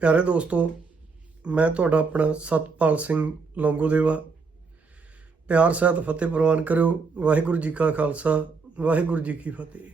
ਪਿਆਰੇ ਦੋਸਤੋ, ਮੈਂ ਤੁਹਾਡਾ ਆਪਣਾ ਸਤਪਾਲ ਸਿੰਘ ਲੌਂਗੋਦੇਵਾ। ਪਿਆਰ, ਸਹਿਤ, ਫਤਿਹ ਪ੍ਰਵਾਨ ਕਰਿਓ। ਵਾਹਿਗੁਰੂ ਜੀ ਕਾ ਖਾਲਸਾ, ਵਾਹਿਗੁਰੂ ਜੀ ਕੀ ਫਤਿਹ।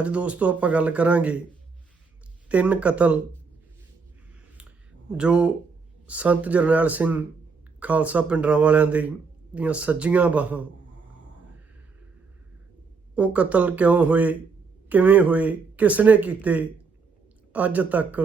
ਅੱਜ ਦੋਸਤੋ, ਆਪਾਂ ਗੱਲ ਕਰਾਂਗੇ ਤਿੰਨ ਕਤਲ ਜੋ ਸੰਤ ਜਰਨੈਲ ਸਿੰਘ ਖਾਲਸਾ ਪਿੰਡਰਾਂ ਵਾਲਿਆਂ ਦੇ ਦੀਆਂ ਸੱਜੀਆਂ ਬਾਹਾਂ। ਉਹ ਕਤਲ ਕਿਉਂ ਹੋਏ, ਕਿਵੇਂ ਹੋਏ, ਕਿਸ ਨੇ ਕੀਤੇ ਅੱਜ ਤੱਕ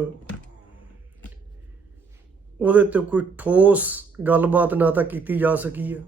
ਉਹਦੇ ਤੇ ਕੋਈ ਠੋਸ ਗੱਲਬਾਤ ਨਾ ਤਾਂ ਕੀਤੀ ਜਾ ਸਕੀ ਹੈ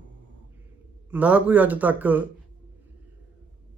ਨਾ ਕੋਈ ਅੱਜ ਤੱਕ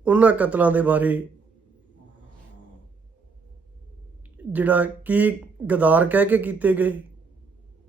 ਉਹਨਾਂ ਕਤਲਾਂ ਦੇ ਬਾਰੇ ਜਿਹੜਾ ਕੀ ਗਦਾਰ ਕਹਿ ਕੇ ਕੀਤੇ ਗਏ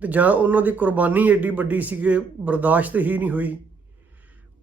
ਤੇ ਜਾਂ ਉਹਨਾਂ ਦੀ ਕੁਰਬਾਨੀ ਏਡੀ ਵੱਡੀ ਸੀ ਕਿ ਬਰਦਾਸ਼ਤ ਹੀ ਨਹੀਂ ਹੋਈ।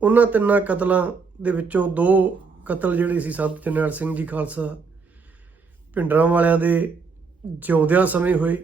ਉਹਨਾਂ ਤਿੰਨਾਂ ਕਤਲਾਂ ਦੇ ਵਿੱਚੋਂ ਦੋ ਕਤਲ ਜਿਹੜੇ ਸੀ ਸੰਤ ਜਰਨੈਲ ਸਿੰਘ ਜੀ ਖਾਲਸਾ ਪਿੰਡਰਾਂ ਵਾਲਿਆਂ ਦੇ ਜਿਉਂਦਿਆਂ ਸਮੇਂ ਹੋਏ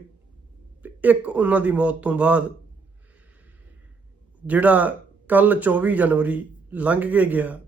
ਇੱਕ ਉਹਨਾਂ ਦੀ ਮੌਤ ਤੋਂ ਬਾਅਦ ਜਿਹੜਾ ਕੱਲ 24 ਜਨਵਰੀ ਲੰਘ ਕੇ ਗਿਆ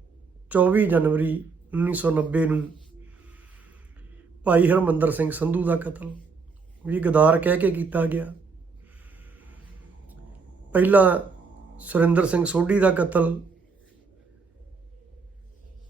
24 ਜਨਵਰੀ 1990 ਨੂੰ ਭਾਈ ਹਰਮੰਦਰ ਸਿੰਘ ਸੰਧੂ ਦਾ ਕਤਲ ਵੀ ਗਦਾਰ ਕਹਿ ਕੇ ਕੀਤਾ ਗਿਆ। ਪਹਿਲਾਂ ਸੁਰਿੰਦਰ ਸਿੰਘ ਸੋਢੀ ਦਾ ਕਤਲ,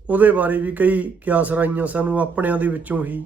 ਉਹਦੇ ਬਾਰੇ ਵੀ ਕਈ ਕਿਆਸ ਰਾਈਆਂ ਸਾਨੂੰ ਆਪਣਿਆਂ ਦੇ ਵਿੱਚੋਂ ਹੀ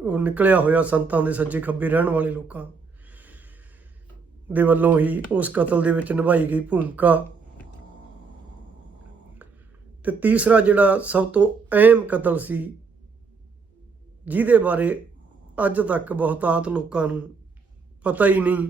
ਉਹ ਨਿਕਲਿਆ ਹੋਇਆ ਸੰਤਾਂ ਦੇ ਸੱਜੇ ਖੱਬੇ ਰਹਿਣ ਵਾਲੇ ਲੋਕਾਂ ਦੇ ਵੱਲੋਂ ਹੀ ਉਸ ਕਤਲ ਦੇ ਵਿੱਚ ਨਿਭਾਈ ਗਈ ਭੂਮਿਕਾ। ਤੇ ਤੀਸਰਾ ਜਿਹੜਾ ਸਭ ਤੋਂ ਅਹਿਮ ਕਤਲ ਸੀ, ਜਿਹਦੇ ਬਾਰੇ ਅੱਜ ਤੱਕ ਬਹੁਤਾਤ ਲੋਕਾਂ ਨੂੰ ਪਤਾ ਹੀ ਨਹੀਂ,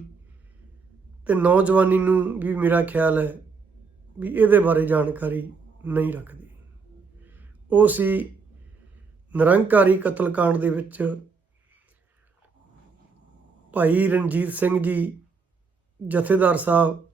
ਤੇ ਨੌਜਵਾਨੀ ਨੂੰ ਵੀ ਮੇਰਾ ਖਿਆਲ ਹੈ ਵੀ ਇਹਦੇ ਬਾਰੇ ਜਾਣਕਾਰੀ ਨਹੀਂ ਰੱਖਦੀ। ਉਹ ਸੀ ਨਿਰੰਕਾਰੀ ਕਤਲकांड ਦੇ ਵਿੱਚ ਭਾਈ ਰਣਜੀਤ ਸਿੰਘ ਜੀ ਜਥੇਦਾਰ ਸਾਹਿਬ,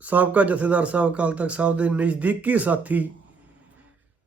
ਸਾਬਕਾ ਜਥੇਦਾਰ ਸਾਹਿਬ ਅਕਾਲ ਤਖਤ ਸਾਹਿਬ ਦੇ ਨਜ਼ਦੀਕੀ ਸਾਥੀ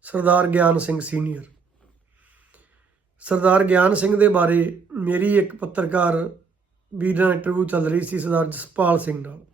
ਸਰਦਾਰ ਗਿਆਨ ਸਿੰਘ ਸੀਨੀਅਰ। ਸਰਦਾਰ ਗਿਆਨ ਸਿੰਘ ਦੇ ਬਾਰੇ ਮੇਰੀ ਇੱਕ ਪੱਤਰਕਾਰ ਵੀਰ ਨਾਲ ਇੰਟਰਵਿਊ ਚੱਲ ਰਹੀ ਸੀ ਸਰਦਾਰ ਜਸਪਾਲ ਸਿੰਘ ਨਾਲ।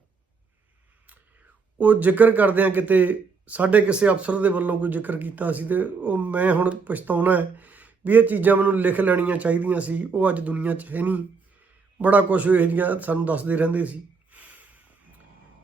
ਉਹ ਜ਼ਿਕਰ ਕਰਦਿਆਂ ਕਿਤੇ ਸਾਡੇ ਕਿਸੇ ਅਫਸਰ ਦੇ ਵੱਲੋਂ ਕੋਈ ਜ਼ਿਕਰ ਕੀਤਾ ਸੀ ਤੇ ਉਹ ਮੈਂ ਹੁਣ ਪਛਤਾਉਣਾ ਹੈ ਵੀ ਇਹ ਚੀਜ਼ਾਂ ਮੈਨੂੰ ਲਿਖ ਲੈਣੀਆਂ ਚਾਹੀਦੀਆਂ ਸੀ, ਉਹ ਅੱਜ ਦੁਨੀਆ 'ਚ ਹੈ ਨਹੀਂ। ਬੜਾ ਕੁਝ ਇਹ ਜਿਹੀਆਂ ਸਾਨੂੰ ਦੱਸਦੇ ਰਹਿੰਦੇ ਸੀ।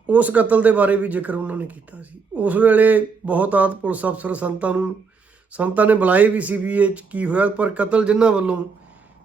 ਉਸ ਕਤਲ ਦੇ ਬਾਰੇ ਵੀ ਜ਼ਿਕਰ ਉਹਨਾਂ ਨੇ ਕੀਤਾ ਸੀ। ਉਸ ਵੇਲੇ ਬਹੁਤ ਆਦ ਪੁਲਿਸ ਅਫਸਰ ਸੰਤਾਂ ਨੂੰ, ਸੰਤਾਂ ਨੇ ਬੁਲਾਏ ਵੀ ਸੀ ਵੀ ਇਹ 'ਚ ਕੀ ਹੋਇਆ, ਪਰ ਕਤਲ ਜਿਨ੍ਹਾਂ ਵੱਲੋਂ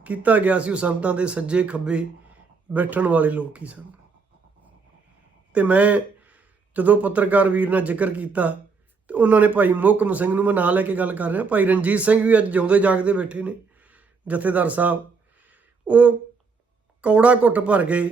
ਕੀਤਾ ਗਿਆ ਸੀ ਉਹ ਸੰਤਾਂ ਦੇ ਸੱਜੇ ਖੱਬੇ ਬੈਠਣ ਵਾਲੇ ਲੋਕ ਹੀ ਸਨ। ਤੇ ਮੈਂ ਜਦੋਂ ਪੱਤਰਕਾਰ ਵੀਰ ਨਾਲ ਜ਼ਿਕਰ ਕੀਤਾ, ਤੇ ਉਹਨਾਂ ਨੇ ਭਾਈ ਮੋਹਕਮ ਸਿੰਘ ਨੂੰ ਮੈਂ ਨਾਂ ਲੈ ਕੇ ਗੱਲ ਕਰ ਰਿਹਾ। ਭਾਈ ਰਣਜੀਤ ਸਿੰਘ ਵੀ ਅੱਜ ਜਿਉਂਦੇ ਜਾਗਦੇ ਬੈਠੇ ਨੇ, ਜਥੇਦਾਰ ਸਾਹਿਬ। ਉਹ ਕੌੜਾ ਘੁੱਟ ਭਰ ਗਏ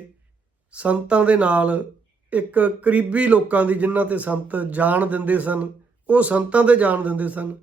ਸੰਤਾਂ ਦੇ ਨਾਲ ਇੱਕ ਕਰੀਬੀ ਲੋਕਾਂ ਦੀ ਜਿਨ੍ਹਾਂ ਤੇ ਸੰਤ ਜਾਣ ਦਿੰਦੇ ਸਨ, ਉਹ ਸੰਤਾਂ 'ਤੇ ਜਾਣ ਦਿੰਦੇ ਸਨ,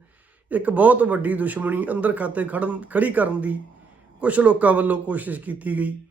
ਇੱਕ ਬਹੁਤ ਵੱਡੀ ਦੁਸ਼ਮਣੀ ਅੰਦਰ ਖਾਤੇ ਖੜਨ, ਖੜੀ ਕਰਨ ਦੀ ਕੁਝ ਲੋਕਾਂ ਵੱਲੋਂ ਕੋਸ਼ਿਸ਼ ਕੀਤੀ ਗਈ।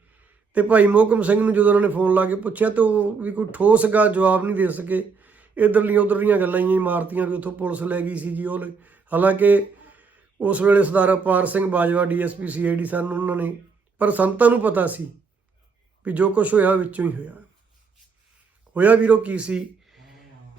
ਤੇ ਭਾਈ ਮੋਹਕਮ ਸਿੰਘ ਨੂੰ ਜਦੋਂ ਉਹਨਾਂ ਨੇ ਫੋਨ ਲਾ ਕੇ ਪੁੱਛਿਆ ਤੇ ਉਹ ਵੀ ਕੋਈ ਠੋਸ ਗਾ ਜਵਾਬ ਨਹੀਂ ਦੇ ਸਕੇ। ਇਧਰਲੀਆਂ ਉਧਰਲੀਆਂ ਗੱਲਾਂ ਹੀ ਮਾਰਤੀਆਂ ਵੀ ਉੱਥੋਂ ਪੁਲਿਸ ਲੈ ਗਈ ਸੀ ਜੀ ਉਹ ਲੈ- ਹਾਲਾਂਕਿ ਉਸ ਵੇਲੇ ਸਰਦਾਰ ਅਪਾਰ ਸਿੰਘ ਬਾਜਵਾ ਡੀਐਸਪੀ ਸੀਆਈਡੀ ਸਨ, ਉਹਨਾਂ ਨੇ, ਪਰ ਸੰਤਾਂ ਨੂੰ ਪਤਾ ਸੀ ਵੀ ਜੋ ਕੁਝ ਹੋਇਆ ਵਿੱਚੋਂ ਹੀ ਹੋਇਆ। ਹੋਇਆ ਵੀਰੋ ਕੀ ਸੀ?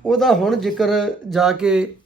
ਉਹਦਾ ਹੁਣ ਜ਼ਿਕਰ ਜਾ ਕੇ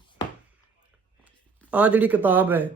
ਆ ਜਿਹੜੀ ਕਿਤਾਬ ਹੈ,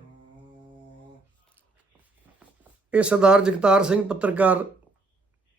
ਇਹ ਸਰਦਾਰ ਜਗਤਾਰ ਸਿੰਘ ਪੱਤਰਕਾਰ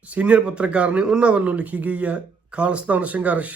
ਸੀਨੀਅਰ ਪੱਤਰਕਾਰ ਨੇ ਉਹਨਾਂ ਵੱਲੋਂ ਲਿਖੀ ਗਈ ਹੈ ਖਾਲਸਤਾਨ ਸੰਘਰਸ਼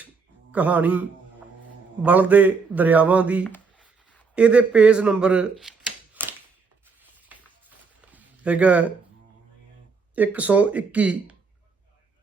ਕਹਾਣੀ ਬਲਦੇ ਦਰਿਆਵਾਂ ਦੀ। ਇਹਦੇ ਪੇਜ ਨੰਬਰ ਹੈਗਾ 121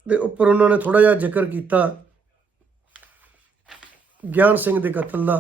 ਦੇ ਉੱਪਰ ਉਹਨਾਂ ਨੇ ਥੋੜਾ ਜਿਹਾ ਜ਼ਿਕਰ ਕੀਤਾ ਗਿਆਨ ਸਿੰਘ ਦੇ ਕਤਲ ਦਾ।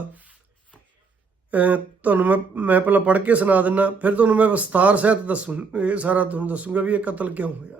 ਤੁਹਾਨੂੰ ਮੈਂ ਮੈਂ ਪਹਿਲਾਂ ਪੜ੍ਹ ਕੇ ਸੁਣਾ ਦਿੰਦਾ ਫਿਰ ਤੁਹਾਨੂੰ ਮੈਂ ਵਿਸਤਾਰ ਸਹਿਤ ਦੱਸੂ, ਇਹ ਸਾਰਾ ਤੁਹਾਨੂੰ ਦੱਸੂਗਾ ਵੀ ਇਹ ਕਤਲ ਕਿਉਂ ਹੋਇਆ।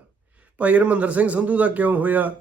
ਭਾਈ ਹਰਮੰਦਰ ਸਿੰਘ ਸੰਧੂ ਦਾ ਕਿਉਂ ਹੋਇਆ?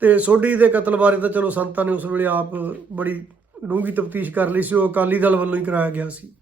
ਤੇ ਸੋਢੀ ਦੇ ਕਤਲ ਬਾਰੇ ਤਾਂ ਚਲੋ ਸੰਤਾਂ ਨੇ ਉਸ ਵੇਲੇ ਆਪ ਬੜੀ ਡੂੰਘੀ ਤਫਤੀਸ਼ ਕਰ ਲਈ ਸੀ, ਉਹ ਅਕਾਲੀ ਦਲ ਵੱਲੋਂ ਹੀ ਕਰਾਇਆ ਗਿਆ ਸੀ।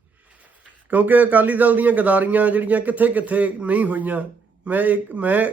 ਕਿਉਂਕਿ ਅਕਾਲੀ ਦਲ ਦੀਆਂ ਗਦਾਰੀਆਂ ਜਿਹੜੀਆਂ ਕਿੱਥੇ ਕਿੱਥੇ ਨਹੀਂ ਹੋਈਆਂ, ਮੈਂ ਇੱਕ, ਮੈਂ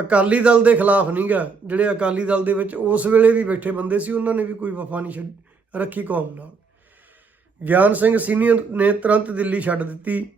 ਅਕਾਲੀ ਦਲ ਦੇ ਖਿਲਾਫ ਨਹੀਂਗਾ, ਜਿਹੜੇ ਅਕਾਲੀ ਦਲ ਦੇ ਵਿੱਚ ਉਸ ਵੇਲੇ ਵੀ ਬੈਠੇ ਬੰਦੇ ਸੀ, ਉਹਨਾਂ ਨੇ ਵੀ ਕੋਈ ਵਫਾ ਨਹੀਂ ਛੱਡ, ਰੱਖੀ ਕੌਮ ਨਾਲ। ਗਿਆਨ ਸਿੰਘ ਸੀਨੀਅਰ ਨੇ ਤੁਰੰਤ ਦਿੱਲੀ ਛੱਡ ਦਿੱਤੀ।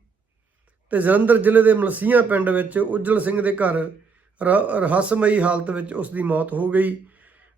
ਤੇ ਜਲੰਧਰ ਜ਼ਿਲ੍ਹੇ ਦੇ ਮਲਸੀਆਂ ਪਿੰਡ ਵਿੱਚ ਉਜਲ ਸਿੰਘ ਦੇ ਘਰ ਰ- ਰਹੱਸਮਈ ਹਾਲਤ ਵਿੱਚ ਉਸ ਦੀ ਮੌਤ ਹੋ ਗਈ।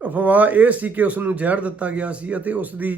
ਅਫਵਾਹ ਇਹ ਸੀ ਕਿ ਉਸ ਨੂੰ ਜ਼ਹਿਰ ਦਿੱਤਾ ਗਿਆ ਸੀ ਅਤੇ ਉਸ ਦੀ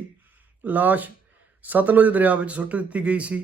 ਲਾਸ਼ ਸਤਲੁਜ ਦਰਿਆ ਵਿੱਚ ਸੁੱਟ ਦਿੱਤੀ ਗਈ ਸੀ।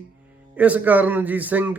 ਇਸ ਕਾਰਨ ਰਣਜੀਤ ਸਿੰਘ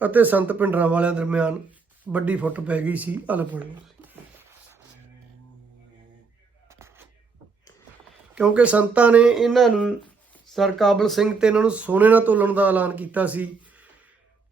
ਅਤੇ ਸੰਤ ਪਿੰਡਰਾਂ ਵਾਲਿਆਂ ਦਰਮਿਆਨ ਵੱਡੀ ਫੁੱਟ ਪੈ ਗਈ ਸੀ ਅਲਪੜ ਕਿਉਂਕਿ ਸੰਤਾਂ ਨੇ ਇਹਨਾਂ ਨੂੰ ਸਰ ਕਾਬਲ ਸਿੰਘ ਤੇ ਇਹਨਾਂ ਨੂੰ ਸੋਨੇ ਨਾਲ ਤੋਲਣ ਦਾ ਐਲਾਨ ਕੀਤਾ ਸੀ।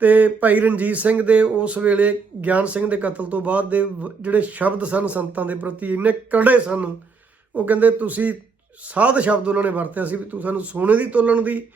ਤੇ ਭਾਈ ਰਣਜੀਤ ਸਿੰਘ ਦੇ ਉਸ ਵੇਲੇ ਗਿਆਨ ਸਿੰਘ ਦੇ ਕਤਲ ਤੋਂ ਬਾਅਦ ਦੇ ਜਿਹੜੇ ਸ਼ਬਦ ਸਨ ਸੰਤਾਂ ਦੇ ਪ੍ਰਤੀ, ਇੰਨੇ ਕੜੇ ਸਨ। ਉਹ ਕਹਿੰਦੇ, ਤੁਸੀਂ ਸਾਧ ਸ਼ਬਦ ਉਹਨਾਂ ਨੇ ਵਰਤਿਆ ਸੀ ਵੀ ਤੂੰ ਸਾਨੂੰ ਸੋਨੇ ਦੀ ਤੋਲਣ ਦੀ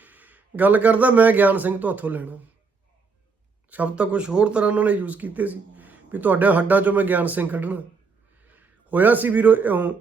ਗੱਲ ਕਰਦਾ, ਮੈਂ ਗਿਆਨ ਸਿੰਘ ਤੋਂ ਹੱਥੋਂ ਲੈਣਾ। ਸ਼ਬਦ ਤਾਂ ਕੁਝ ਹੋਰ ਤਰ੍ਹਾਂ ਉਹਨਾਂ ਨੇ ਯੂਜ਼ ਕੀਤੇ ਸੀ ਵੀ ਤੁਹਾਡੇ ਹੱਡਾਂ ਚੋਂ ਮੈਂ ਗਿਆਨ ਸਿੰਘ ਕੱਢਣਾ। ਹੋਇਆ ਸੀ ਵੀਰੋ ਇਉਂ,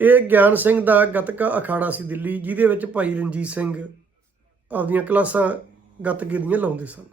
ਇਹ ਗਿਆਨ ਸਿੰਘ ਦਾ ਗਤਕਾ ਅਖਾੜਾ ਸੀ ਦਿੱਲੀ, ਜਿਹਦੇ ਵਿੱਚ ਭਾਈ ਰਣਜੀਤ ਸਿੰਘ ਆਪਦੀਆਂ ਕਲਾਸਾਂ ਗਤਕੇ ਦੀਆਂ ਲਾਉਂਦੇ ਸਨ।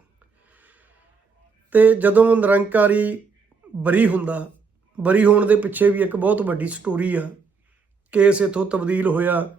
ਤੇ ਜਦੋਂ ਨਿਰੰਕਾਰੀ ਬਰੀ ਹੁੰਦਾ, ਬਰੀ ਹੋਣ ਦੇ ਪਿੱਛੇ ਵੀ ਇੱਕ ਬਹੁਤ ਵੱਡੀ ਸਟੋਰੀ ਆ। ਕੇਸ ਇਥੋਂ ਤਬਦੀਲ ਹੋਇਆ।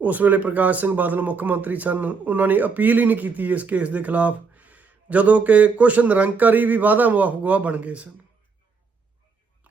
ਉਸ ਵੇਲੇ ਪ੍ਰਕਾਸ਼ ਸਿੰਘ ਬਾਦਲ ਮੁੱਖ ਮੰਤਰੀ ਸਨ। ਉਹਨਾਂ ਨੇ ਅਪੀਲ ਹੀ ਨਹੀਂ ਕੀਤੀ ਇਸ ਕੇਸ ਦੇ ਖਿਲਾਫ, ਜਦੋਂ ਕਿ ਕੁਝ ਨਿਰੰਕਾਰੀ ਵੀ ਵਾਦਾ ਮੁਆਫ ਬਣ ਗਏ ਸਨ।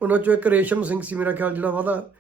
ਉਹਨਾਂ ਚੋਂ ਇੱਕ ਰੇਸ਼ਮ ਸਿੰਘ ਸੀ, ਮੇਰਾ ਖਿਆਲ ਜਿਹੜਾ ਵਾਦਾ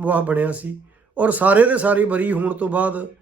ਮੁਆਫ ਬਣਿਆ ਸੀ। ਔਰ ਸਾਰੇ ਦੇ ਸਾਰੇ ਬਰੀ ਹੋਣ ਤੋਂ ਬਾਅਦ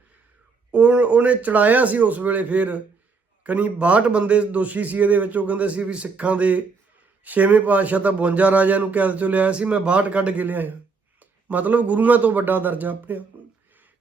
ਉਹ, ਉਹਨੇ ਚੜਾਇਆ ਸੀ ਉਸ ਵੇਲੇ ਫਿਰ। ਕਨੀ 62 ਬੰਦੇ ਦੋਸ਼ੀ ਸੀ ਇਹਦੇ ਵਿੱਚ, ਉਹ ਕਹਿੰਦੇ ਸੀ ਵੀ ਸਿੱਖਾਂ ਦੇ ਛੇਵੇਂ ਪਾਤਸ਼ਾਹ ਤਾਂ 52 ਰਾਜਿਆਂ ਨੂੰ ਕੈਦ ਚੋਂ ਲਿਆਇਆ ਸੀ, ਮੈਂ 62 ਕੱਢ ਕੇ ਲਿਆਇਆ। ਮਤਲਬ ਗੁਰੂਆਂ ਤੋਂ ਵੱਡਾ ਦਰਜਾ ਆਪਣੇ ਆਪ ਨੂੰ,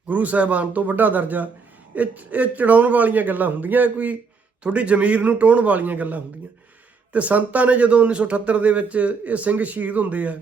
ਗੁਰੂ ਸਾਹਿਬਾਨ ਤੋਂ ਵੱਡਾ ਦਰਜਾ। ਇਹ ਇਹ ਚੜਾਉਣ ਵਾਲੀਆਂ ਗੱਲਾਂ ਹੁੰਦੀਆਂ ਕੋਈ ਤੁਹਾਡੀ ਜ਼ਮੀਰ ਨੂੰ ਟੋਣ ਵਾਲੀਆਂ ਗੱਲਾਂ ਹੁੰਦੀਆਂ। ਤੇ ਸੰਤਾਂ ਨੇ ਜਦੋਂ 1978 ਦੇ ਵਿੱਚ ਇਹ ਸਿੰਘ ਸ਼ਹੀਦ ਹੁੰਦੇ ਆ,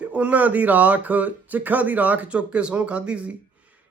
ਤੇ ਉਹਨਾਂ ਦੀ ਰਾਖ, ਸਿੱਖਾਂ ਦੀ ਰਾਖ ਚੁੱਕ ਕੇ ਸਹੁੰ ਖਾਧੀ ਸੀ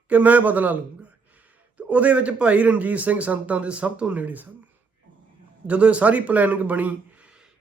ਕਿ ਮੈਂ ਬਦਲਾ ਲਊਂਗਾ। ਉਹਦੇ ਵਿੱਚ ਭਾਈ ਰਣਜੀਤ ਸਿੰਘ ਸੰਤਾਂ ਦੇ ਸਭ ਤੋਂ ਨੇੜੇ ਸਨ। ਜਦੋਂ ਇਹ ਸਾਰੀ ਪਲੈਨਿੰਗ ਬਣੀ,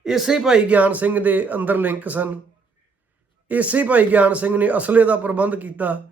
ਇਸੇ ਭਾਈ ਗਿਆਨ ਸਿੰਘ ਦੇ ਅੰਦਰ ਲਿੰਕ ਸਨ। ਇਸੇ ਭਾਈ ਗਿਆਨ ਸਿੰਘ ਨੇ ਅਸਲੇ ਦਾ ਪ੍ਰਬੰਧ ਕੀਤਾ।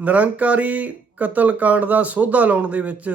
ਨਿਰੰਕਾਰੀ ਕਤਲ ਕਾਂਡ ਦਾ ਸੋਧਾ ਲਾਉਣ ਦੇ ਵਿੱਚ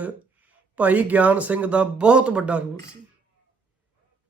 ਭਾਈ ਗਿਆਨ ਸਿੰਘ ਦਾ ਬਹੁਤ ਵੱਡਾ ਰੋਲ ਸੀ।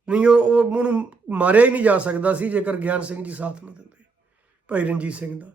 ਨਹੀਂ ਉਹ ਉਹਨੂੰ ਮਾਰਿਆ ਹੀ ਨਹੀਂ ਜਾ ਸਕਦਾ ਸੀ ਜੇਕਰ ਗਿਆਨ ਸਿੰਘ ਜੀ ਸਾਥ ਨਾ ਦਿੰਦੇ, ਭਾਈ ਰਣਜੀਤ ਸਿੰਘ ਦਾ।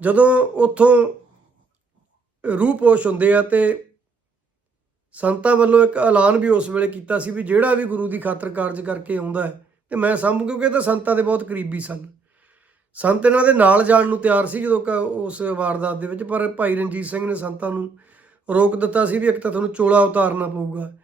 ਜਦੋਂ ਉੱਥੋਂ ਰੂਹਪੋਸ਼ ਹੁੰਦੇ ਆ ਤੇ ਸੰਤਾਂ ਵੱਲੋਂ ਇੱਕ ਐਲਾਨ ਵੀ ਉਸ ਵੇਲੇ ਕੀਤਾ ਸੀ ਵੀ ਜਿਹੜਾ ਵੀ ਗੁਰੂ ਦੀ ਖਾਤਰ ਕਾਰਜ ਕਰਕੇ ਆਉਂਦਾ ਹੈ, ਤੇ ਮੈਂ ਸੰਭੂ ਕਿਉਂਕਿ ਇਹ ਤਾਂ ਸੰਤਾਂ ਦੇ ਬਹੁਤ ਕਰੀਬੀ ਸਨ। ਸੰਤ ਇਹਨਾਂ ਦੇ ਨਾਲ ਜਾਣ ਨੂੰ ਤਿਆਰ ਸੀ ਜਦੋਂ ਕ- ਉਸ ਵਾਰਦਾਤ ਦੇ ਵਿੱਚ, ਪਰ ਭਾਈ ਰਣਜੀਤ ਸਿੰਘ ਨੇ ਸੰਤਾਂ ਨੂੰ ਰੋਕ ਦਿੱਤਾ ਸੀ ਵੀ ਇੱਕ ਤਾਂ ਤੁਹਾਨੂੰ ਚੋਲਾ ਉਤਾਰਨਾ ਪਊਗਾ।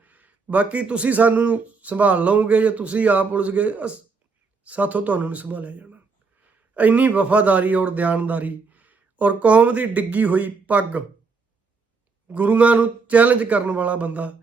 ਬਾਕੀ ਤੁਸੀਂ ਸਾਨੂੰ ਸੰਭਾਲ ਲਓਗੇ ਜੇ ਤੁਸੀਂ ਆਪ ਉਲਝ ਗਏ, ਅਸ- ਸਾਥੋਂ ਤੁਹਾਨੂੰ ਨਹੀਂ ਸੰਭਾਲਿਆ ਜਾਣਾ। ਇੰਨੀ ਵਫਾਦਾਰੀ ਔਰ ਦਿਆਨਦਾਰੀ ਔਰ ਕੌਮ ਦੀ ਡਿੱਗੀ ਹੋਈ ਪੱਗ ਗੁਰੂਆਂ ਨੂੰ ਚੈਲੰਜ ਕਰਨ ਵਾਲਾ ਬੰਦਾ,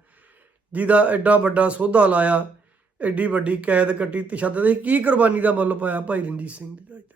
ਜਿਹਦਾ ਐਡਾ ਵੱਡਾ ਸੋਧਾ ਲਾਇਆ, ਐਡੀ ਵੱਡੀ ਕੈਦ ਕੱਟੀ ਤਸ਼ੱਦਦ ਦੀ, ਕੀ ਕੁਰਬਾਨੀ ਦਾ ਮੁੱਲ ਪਾਇਆ ਭਾਈ ਰਣਜੀਤ ਸਿੰਘ ਦੀ ਅੱਜ ਤੱਕ?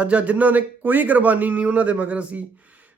ਅੱਜ ਆ ਜਿਨ੍ਹਾਂ ਨੇ ਕੋਈ ਕੁਰਬਾਨੀ ਨਹੀਂ ਉਹਨਾਂ ਦੇ ਮਗਰ ਅਸੀਂ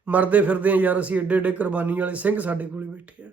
ਮਰਦੇ ਫਿਰਦੇ ਆ ਯਾਰ, ਅਸੀਂ ਐਡੇ ਐਡੇ ਕੁਰਬਾਨੀ ਵਾਲੇ ਸਿੰਘ ਸਾਡੇ ਕੋਲੇ ਬੈਠੇ ਆ।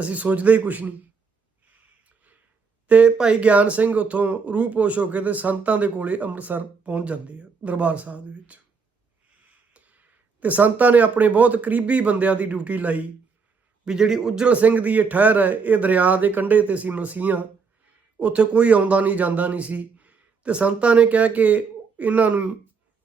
ਅਸੀਂ ਸੋਚਦੇ ਹੀ ਕੁਛ ਨਹੀਂ। ਤੇ ਭਾਈ ਗਿਆਨ ਸਿੰਘ ਉਥੋਂ ਰੂਹ ਪੋਸ਼ ਹੋ ਕੇ ਤੇ ਸੰਤਾਂ ਦੇ ਕੋਲੇ ਅੰਮ੍ਰਿਤਸਰ ਪਹੁੰਚ ਜਾਂਦੇ ਆ ਦਰਬਾਰ ਸਾਹਿਬ ਦੇ ਵਿੱਚ। ਤੇ ਸੰਤਾਂ ਨੇ ਆਪਣੇ ਬਹੁਤ ਕਰੀਬੀ ਬੰਦਿਆਂ ਦੀ ਡਿਊਟੀ ਲਾਈ ਵੀ ਜਿਹੜੀ ਉਜਲ ਸਿੰਘ ਦੀ ਇਹ ਠਹਿਰ ਹੈ, ਇਹ ਦਰਿਆ ਦੇ ਕੰਢੇ ਤੇ ਸੀ ਮਲਸੀਆਂ ਉੱਥੇ ਕੋਈ ਆਉਂਦਾ ਨਹੀਂ, ਜਾਂਦਾ ਨਹੀਂ ਸੀ। ਤੇ ਸੰਤਾਂ ਨੇ ਕਿਹਾ ਕਿ ਇਹਨਾਂ ਨੂੰ,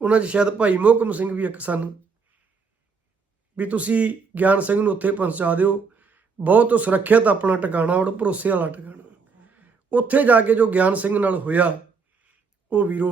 ਉਹਨਾਂ 'ਚ ਸ਼ਾਇਦ ਭਾਈ ਮੋਹਕਮ ਸਿੰਘ ਵੀ ਇੱਕ ਸਨ, ਵੀ ਤੁਸੀਂ ਗਿਆਨ ਸਿੰਘ ਨੂੰ ਉੱਥੇ ਪਹੁੰਚਾ ਦਿਓ। ਬਹੁਤ ਸੁਰੱਖਿਅਤ ਆਪਣਾ ਟਿਕਾਣਾ, ਔਰ ਭਰੋਸੇ ਵਾਲਾ ਟਿਕਾਣਾ। ਉੱਥੇ ਜਾ ਕੇ ਜੋ ਗਿਆਨ ਸਿੰਘ ਨਾਲ ਹੋਇਆ, ਉਹ ਵੀਰੋ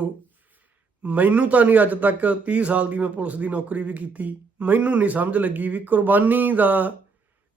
ਮੈਨੂੰ ਤਾਂ ਨਹੀਂ ਅੱਜ ਤੱਕ 30 ਸਾਲ ਦੀ ਮੈਂ ਪੁਲਿਸ ਦੀ ਨੌਕਰੀ ਵੀ ਕੀਤੀ। ਮੈਨੂੰ ਨਹੀਂ ਸਮਝ ਲੱਗੀ ਵੀ ਕੁਰਬਾਨੀ ਦਾ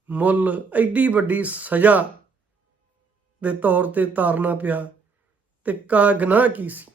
ਮੁੱਲ ਐਡੀ ਵੱਡੀ ਸਜ਼ਾ ਦੇ ਤੌਰ ਤੇ ਤਾਰਨਾ ਪਿਆ ਤੇ ਕਾ ਗੁਨਾਹ ਕੀ ਸੀ?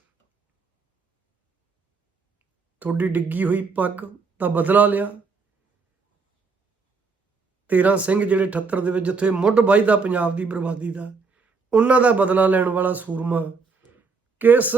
ਤੁਹਾਡੀ ਡਿੱਗੀ ਹੋਈ ਪੱਗ ਦਾ ਬਦਲਾ ਲਿਆ। 13 ਸਿੰਘ ਜਿਹੜੇ 78 ਦੇ ਵਿੱਚ, ਜਿੱਥੇ ਮੁੱਢ ਵੱਜਦਾ ਪੰਜਾਬ ਦੀ ਬਰਬਾਦੀ ਦਾ, ਉਹਨਾਂ ਦਾ ਬਦਲਾ ਲੈਣ ਵਾਲਾ ਸੂਰਮਾ ਕਿਸ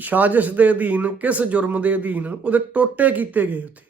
ਸਾਜ਼ਿਸ਼ ਦੇ ਅਧੀਨ, ਕਿਸ ਜੁਰਮ ਦੇ ਅਧੀਨ ਉਹਦੇ ਟੋਟੇ ਕੀਤੇ ਗਏ ਉੱਥੇ।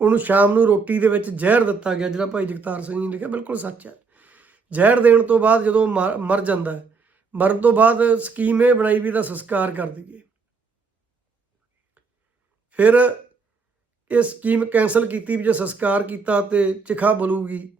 ਉਹਨੂੰ ਸ਼ਾਮ ਨੂੰ ਰੋਟੀ ਦੇ ਵਿੱਚ ਜ਼ਹਿਰ ਦਿੱਤਾ ਗਿਆ। ਜਿਹੜਾ ਭਾਈ ਜਗਤਾਰ ਸਿੰਘ ਜੀ ਨੇ ਕਿਹਾ, ਬਿਲਕੁਲ ਸੱਚ ਹੈ। ਜ਼ਹਿਰ ਦੇਣ ਤੋਂ ਬਾਅਦ ਜਦੋਂ ਮਰ ਮਰ ਜਾਂਦਾ ਮਰਨ ਤੋਂ ਬਾਅਦ ਸਕੀਮ ਇਹ ਬਣਾਈ ਵੀ ਦਾ ਸੰਸਕਾਰ ਕਰ ਦਈਏ। ਫਿਰ ਇਹ ਸਕੀਮ ਕੈਨਸਲ ਕੀਤੀ ਵੀ ਜੇ ਸੰਸਕਾਰ ਕੀਤਾ ਤੇ ਚਿਖਾ ਬਲੂਗੀ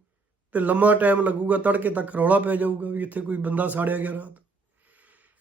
ਤੇ ਲੰਮਾ ਟਾਈਮ ਲੱਗੂਗਾ, ਤੜਕੇ ਤੱਕ ਰੌਲਾ ਪੈ ਜਾਊਗਾ ਵੀ ਇੱਥੇ ਕੋਈ ਬੰਦਾ ਸਾੜਿਆ ਗਿਆ ਰਾਤ।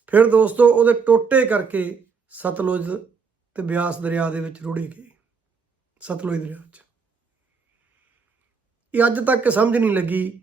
ਫਿਰ ਦੋਸਤੋ ਉਹਦੇ ਟੋਟੇ ਕਰਕੇ ਸਤਲੁਜ ਤੇ ਬਿਆਸ ਦਰਿਆ ਦੇ ਵਿੱਚ ਰੁੜੇ ਗਏ ਸਤਲੁਜ ਦਰਿਆ 'ਚ। ਇਹ ਅੱਜ ਤੱਕ ਸਮਝ ਨਹੀਂ ਲੱਗੀ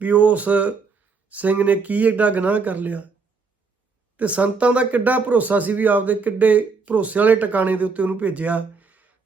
ਵੀ ਉਸ ਸਿੰਘ ਨੇ ਕੀ ਐਡਾ ਗੁਨਾਹ ਕਰ ਲਿਆ ਤੇ ਸੰਤਾਂ ਦਾ ਕਿੱਡਾ ਭਰੋਸਾ ਸੀ ਵੀ ਆਪਦੇ ਕਿੱਡੇ ਭਰੋਸੇ ਵਾਲੇ ਟਿਕਾਣੇ ਦੇ ਉੱਤੇ ਉਹਨੂੰ ਭੇਜਿਆ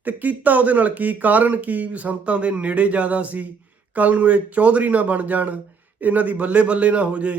ਤੇ ਕੀਤਾ ਉਹਦੇ ਨਾਲ ਕੀ? ਕਾਰਨ ਕੀ? ਵੀ ਸੰਤਾਂ ਦੇ ਨੇੜੇ ਜ਼ਿਆਦਾ ਸੀ ਕੱਲ ਨੂੰ ਇਹ ਚੌਧਰੀ ਨਾ ਬਣ ਜਾਣ, ਇਹਨਾਂ ਦੀ ਬੱਲੇ ਬੱਲੇ ਨਾ ਹੋ ਜੇ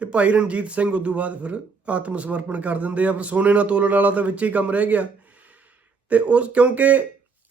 ਤੇ ਭਾਈ ਰਣਜੀਤ ਸਿੰਘ ਉਦੋਂ ਬਾਅਦ ਫਿਰ ਆਤਮ ਸਮਰਪਣ ਕਰ ਦਿੰਦੇ ਆ, ਫਿਰ ਸੋਨੇ ਨਾਲ ਤੋਲਣ ਵਾਲਾ ਤਾਂ ਵਿੱਚ ਹੀ ਕੰਮ ਰਹਿ ਗਿਆ। ਤੇ ਉਸ, ਕਿਉਂਕਿ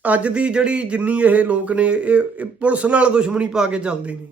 ਅੱਜ ਦੀ ਜਿਹੜੀ ਜਿੰਨੀ ਇਹ ਲੋਕ ਨੇ, ਇਹ ਇਹ ਪੁਲਿਸ ਨਾਲ ਦੁਸ਼ਮਣੀ ਪਾ ਕੇ ਚੱਲਦੇ ਨੇ।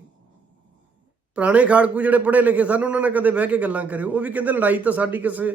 ਪੁਰਾਣੇ ਖਾੜਕੂ ਜਿਹੜੇ ਪੜ੍ਹੇ ਲਿਖੇ ਸਨ, ਉਹਨਾਂ ਨਾਲ ਕਦੇ ਬਹਿ ਕੇ ਗੱਲਾਂ ਕਰਿਓ। ਉਹ ਵੀ ਕਹਿੰਦੇ ਲੜਾਈ ਤਾਂ ਸਾਡੀ ਕਿਸੇ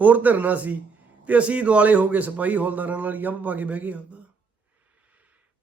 ਹੋਰ ਧਿਰ ਨਾਲ ਸੀ, ਤੇ ਅਸੀਂ ਦੁਆਲੇ ਹੋ ਗਏ ਸਿਪਾਹੀ ਹੌਲਦਾਰਾਂ ਨਾਲ, ਯੱਬ ਪਾ ਕੇ ਬਹਿ ਗਏ ਆਪਦਾ।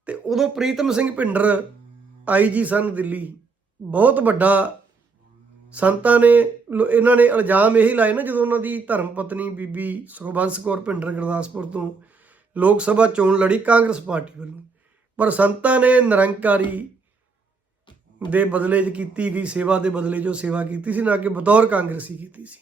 ਤੇ ਉਦੋਂ ਪ੍ਰੀਤਮ ਸਿੰਘ ਭਿੰਡਰ ਆਈਜੀ ਸਨ ਦਿੱਲੀ, ਬਹੁਤ ਵੱਡਾ ਸੰਤਾਂ ਨੇ ਲੋ- ਇਹਨਾਂ ਨੇ ਇਲਜ਼ਾਮ ਇਹੀ ਲਾਏ ਨਾ ਜਦੋਂ ਉਹਨਾਂ ਦੀ ਧਰਮ ਪਤਨੀ ਬੀਬੀ ਸੁਖਬੰਸ ਕੌਰ ਭਿੰਡਰ ਗੁਰਦਾਸਪੁਰ ਤੋਂ ਲੋਕ ਸਭਾ ਚੋਣ ਲੜੀ ਕਾਂਗਰਸ ਪਾਰਟੀ ਵੱਲੋਂ। ਪਰ ਸੰਤਾਂ ਨੇ ਨਿਰੰਕਾਰੀ ਦੇ ਬਦਲੇ 'ਚ ਕੀਤੀ ਗਈ ਸੇਵਾ ਦੇ ਬਦਲੇ ਜੋ ਸੇਵਾ ਕੀਤੀ ਸੀ, ਨਾ ਕਿ ਬਤੌਰ ਕਾਂਗਰਸੀ ਕੀਤੀ ਸੀ।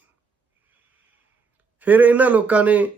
ਫਿਰ ਇਹਨਾਂ ਲੋਕਾਂ ਨੇ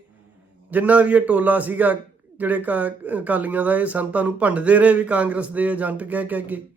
ਜਿੰਨਾ ਵੀ ਇਹ ਟੋਲਾ ਸੀਗਾ, ਜਿਹੜੇ ਕਾ- ਅਕਾਲੀਆਂ ਦਾ, ਇਹ ਸੰਤਾਂ ਨੂੰ ਭੰਡਦੇ ਰਹੇ ਵੀ ਕਾਂਗਰਸ ਦੇ ਏਜੰਟ ਕਹਿ ਕਹਿ ਕੇ।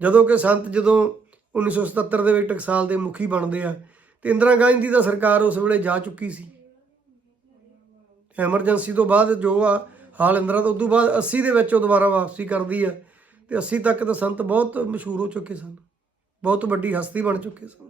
ਜਦੋਂ ਕਿ ਸੰਤ ਜਦੋਂ 1977 ਦੇ ਵਿੱਚ ਟਕਸਾਲ ਦੇ ਮੁਖੀ ਬਣਦੇ ਆ ਤੇ ਇੰਦਰਾ ਗਾਂਧੀ ਦਾ ਸਰਕਾਰ ਉਸ ਵੇਲੇ ਜਾ ਚੁੱਕੀ ਸੀ। ਐਮਰਜੈਂਸੀ ਤੋਂ ਬਾਅਦ ਜੋ ਆ, ਹਾਲ ਇੰਦਰਾ ਤੋਂ, ਉਦੋਂ ਬਾਅਦ 80 ਦੇ ਵਿੱਚ ਉਹ ਦੁਬਾਰਾ ਵਾਪਸੀ ਕਰਦੀ ਆ ਤੇ 80 ਤੱਕ ਤਾਂ ਸੰਤ ਬਹੁਤ ਮਸ਼ਹੂਰ ਹੋ ਚੁੱਕੇ ਸਨ, ਬਹੁਤ ਵੱਡੀ ਹਸਤੀ ਬਣ ਚੁੱਕੇ ਸਨ।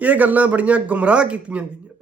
ਇਹ ਗੱਲਾਂ ਬੜੀਆਂ ਗੁੰਮਰਾਹ ਕੀਤੀਆਂ ਗਈਆਂ।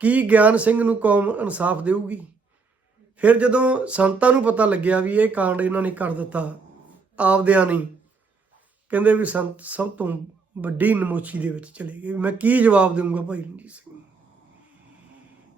ਕੀ ਗਿਆਨ ਸਿੰਘ ਨੂੰ ਕੌਮ ਇਨਸਾਫ ਦੇਊਗੀ? ਫਿਰ ਜਦੋਂ ਸੰਤਾਂ ਨੂੰ ਪਤਾ ਲੱਗਿਆ ਵੀ ਇਹ ਕਾਂਡ ਇਹਨਾਂ ਨੇ ਕਰ ਦਿੱਤਾ, ਆਪਦਿਆਂ ਨਹੀਂ ਕਹਿੰਦੇ ਵੀ ਸੰਤ ਸਭ ਤੋਂ ਵੱਡੀ ਨਮੋਚੀ ਦੇ ਵਿੱਚ ਚਲੇ ਗਏ। ਮੈਂ ਕੀ ਜਵਾਬ ਦੇਵਾਂਗਾ ਭਾਈ ਰਣਜੀਤ ਸਿੰਘ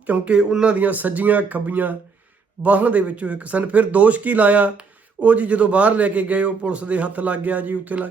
ਕਿਉਂਕਿ ਉਹਨਾਂ ਦੀਆਂ ਸੱਜੀਆਂ, ਖੱਬੀਆਂ ਬਾਹਾਂ ਦੇ ਵਿੱਚੋਂ ਇੱਕ ਸਨ। ਫਿਰ ਦੋਸ਼ ਕੀ ਲਾਇਆ? ਉਹ ਜੀ ਜਦੋਂ ਬਾਹਰ ਲੈ ਕੇ ਗਏ, ਉਹ ਪੁਲਿਸ ਦੇ ਹੱਥ ਲੱਗ ਗਿਆ ਜੀ, ਉੱਥੇ ਲੱਗ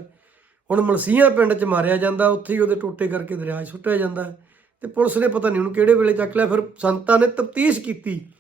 ਹੁਣ ਮਲਸੀਆਂ ਪਿੰਡ 'ਚ ਮਾਰਿਆ ਜਾਂਦਾ, ਉੱਥੇ ਹੀ ਉਹਦੇ ਟੋਟੇ ਕਰਕੇ ਦਰਿਆ 'ਚ ਸੁੱਟਿਆ ਜਾਂਦਾ। ਤੇ ਪੁਲਿਸ ਨੇ ਪਤਾ ਨਹੀਂ ਉਹਨੂੰ ਕਿਹੜੇ ਵੇਲੇ ਚੱਕ ਲਿਆ। ਫਿਰ ਸੰਤਾਂ ਨੇ ਤਫਤੀਸ਼ ਕੀਤੀ।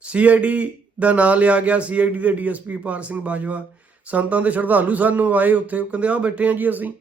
ਸੀਆਈਡੀ ਦਾ ਨਾਂ ਲਿਆ ਗਿਆ, ਸੀਆਈਡੀ ਦੇ ਡੀਐਸਪੀ ਪਾਰ ਸਿੰਘ ਬਾਜਵਾ। ਸੰਤਾਂ ਦੇ ਸ਼ਰਧਾਲੂ ਸਾਨੂੰ ਆਏ ਉੱਥੇ, ਉਹ ਕਹਿੰਦੇ ਆ ਬੈਠੇ ਆ ਜੀ ਅਸੀਂ।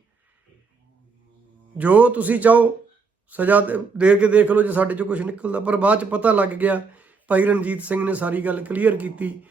ਜੋ ਤੁਸੀਂ ਚਾਹੋ, ਸਜ਼ਾ ਦੇ- ਕੇ ਦੇਖ ਲਓ ਜੇ ਸਾਡੇ ਚੋਂ ਕੁਝ ਨਿਕਲਦਾ। ਪਰ ਬਾਅਦ ਚ ਪਤਾ ਲੱਗ ਗਿਆ, ਭਾਈ ਰਣਜੀਤ ਸਿੰਘ ਨੇ ਸਾਰੀ ਗੱਲ ਕਲੀਅਰ ਕੀਤੀ।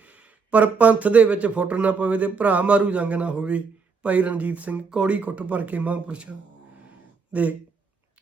ਪਰ ਪੰਥ ਦੇ ਵਿੱਚ ਫੁੱਟ ਨਾ ਪਵੇ ਤੇ ਭਰਾ ਮਾਰੂ ਜੰਗ ਨਾ ਹੋਵੇ, ਭਾਈ ਰਣਜੀਤ ਸਿੰਘ ਕੌੜੀ ਕੁੱਟ ਭਰ ਕੇ ਮਹਾਂਪੁਰਸ਼ਾਂ ਦੇ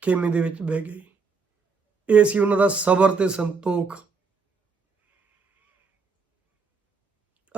ਖੇਮੇ ਦੇ ਵਿੱਚ ਬਹਿ ਗਏ। ਇਹ ਸੀ ਉਹਨਾਂ ਦਾ ਸਬਰ ਤੇ ਸੰਤੋਖ।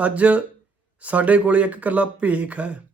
ਅੱਜ ਸਾਡੇ ਕੋਲੇ ਇੱਕ ਇਕੱਲਾ ਭੇਖ ਹੈ।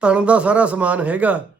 ਤਣ ਦਾ ਸਾਰਾ ਸਮਾਨ ਹੈਗਾ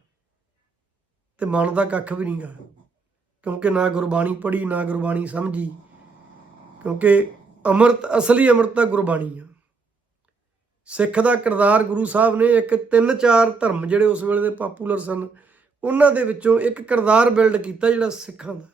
ਤੇ ਮਨ ਦਾ ਕੱਖ ਵੀ ਨਹੀਂਗਾ ਕਿਉਂਕਿ ਨਾ ਗੁਰਬਾਣੀ ਪੜ੍ਹੀ, ਨਾ ਗੁਰਬਾਣੀ ਸਮਝੀ। ਕਿਉਂਕਿ ਅੰਮ੍ਰਿਤ, ਅਸਲੀ ਅੰਮ੍ਰਿਤ ਤਾਂ ਗੁਰਬਾਣੀ ਆ। ਸਿੱਖ ਦਾ ਕਿਰਦਾਰ ਗੁਰੂ ਸਾਹਿਬ ਨੇ ਇੱਕ ਤਿੰਨ ਚਾਰ ਧਰਮ ਜਿਹੜੇ ਉਸ ਵੇਲੇ ਦੇ ਪਪੂਲਰ ਸਨ, ਉਹਨਾਂ ਦੇ ਵਿੱਚੋਂ ਇੱਕ ਕਿਰਦਾਰ ਬਿਲਡ ਕੀਤਾ ਜਿਹੜਾ ਸਿੱਖਾਂ ਦਾ।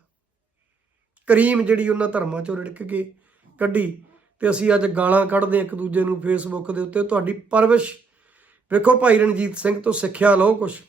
ਕਰੀਮ ਜਿਹੜੀ ਉਹਨਾਂ ਧਰਮਾਂ ਚੋਂ ਰਿੜਕ ਕੇ ਕੱਢੀ। ਤੇ ਅਸੀਂ ਅੱਜ ਗਾਲਾਂ ਕੱਢਦੇ ਹਾਂ ਇੱਕ ਦੂਜੇ ਨੂੰ ਫੇਸਬੁੱਕ ਦੇ ਉੱਤੇ। ਤੁਹਾਡੀ ਪਰਵਿਸ਼ ਵੇਖੋ ਭਾਈ ਰਣਜੀਤ ਸਿੰਘ ਤੋਂ ਸਿੱਖਿਆ ਲਓ ਕੁਛ।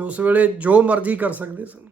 ਉਸ ਵੇਲੇ ਜੋ ਮਰਜ਼ੀ ਕਰ ਸਕਦੇ ਸਨ।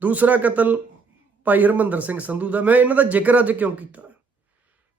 ਦੂਸਰਾ ਕਤਲ ਭਾਈ ਹਰਮੰਦਰ ਸਿੰਘ ਸੰਧੂ ਦਾ। ਮੈਂ ਇਹਨਾਂ ਦਾ ਜ਼ਿਕਰ ਅੱਜ ਕਿਉਂ ਕੀਤਾ?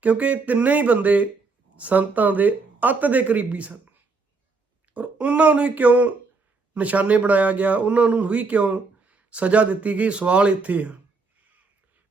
ਕਿਉਂਕਿ ਤਿੰਨੇ ਹੀ ਬੰਦੇ ਸੰਤਾਂ ਦੇ ਅੱਤ ਦੇ ਕਰੀਬੀ ਸਨ। ਔਰ ਉਹਨਾਂ ਨੂੰ ਹੀ ਕਿਉਂ ਨਿਸ਼ਾਨੇ ਬਣਾਇਆ ਗਿਆ? ਉਹਨਾਂ ਨੂੰ ਹੀ ਕਿਉਂ ਸਜ਼ਾ ਦਿੱਤੀ ਗਈ? ਸਵਾਲ ਇੱਥੇ ਆ।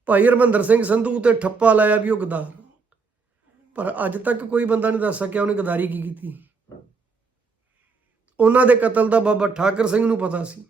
ਭਾਈ ਹਰਮੰਦਰ ਸਿੰਘ ਸੰਧੂ ਤੇ ਠੱਪਾ ਲਾਇਆ ਵੀ ਉਹ ਗਦਾਰ। ਪਰ ਅੱਜ ਤੱਕ ਕੋਈ ਬੰਦਾ ਨਹੀਂ ਦੱਸ ਸਕਿਆ ਉਹਨੇ ਗਦਾਰੀ ਕੀ ਕੀਤੀ। ਉਹਨਾਂ ਦੇ ਕਤਲ ਦਾ ਬਾਬਾ ਠਾਕਰ ਸਿੰਘ ਨੂੰ ਪਤਾ ਸੀ।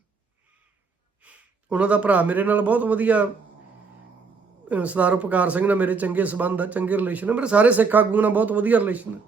ਉਹਨਾਂ ਦਾ ਭਰਾ ਮੇਰੇ ਨਾਲ ਬਹੁਤ ਵਧੀਆ ਸਰਦਾਰ ਉਪਕਾਰ ਸਿੰਘ ਨਾਲ ਮੇਰੇ ਚੰਗੇ ਸਬੰਧ ਆ, ਚੰਗੇ ਰਿਲੇਸ਼ਨ ਆ। ਮੇਰੇ ਸਾਰੇ ਸਿੱਖ ਆਗੂ ਨਾਲ ਬਹੁਤ ਵਧੀਆ ਰਿਲੇਸ਼ਨ ਆ।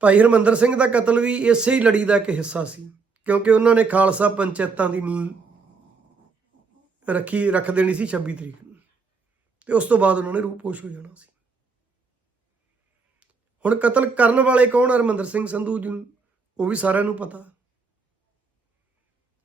ਭਾਈ ਹਰਮੰਦਰ ਸਿੰਘ ਦਾ ਕਤਲ ਵੀ ਇਸੇ ਹੀ ਲੜੀ ਦਾ ਇੱਕ ਹਿੱਸਾ ਸੀ। ਕਿਉਂਕਿ ਉਹਨਾਂ ਨੇ ਖਾਲਸਾ ਪੰਚਾਇਤਾਂ ਦੀ ਨੀਂਹ ਰੱਖੀ, ਰੱਖ ਦੇਣੀ ਸੀ 26 ਤਰੀਕ ਨੂੰ। ਤੇ ਉਸ ਤੋਂ ਬਾਅਦ ਉਹਨਾਂ ਨੇ ਰੂਪੋਸ਼ ਹੋ ਜਾਣਾ ਸੀ। ਹੁਣ ਕਤਲ ਕਰਨ ਵਾਲੇ ਕੌਣ ਆ? ਹਰਮੰਦਰ ਸਿੰਘ ਸੰਧੂ ਜੀ ਨੂੰ? ਉਹ ਵੀ ਸਾਰਿਆਂ ਨੂੰ ਪਤਾ।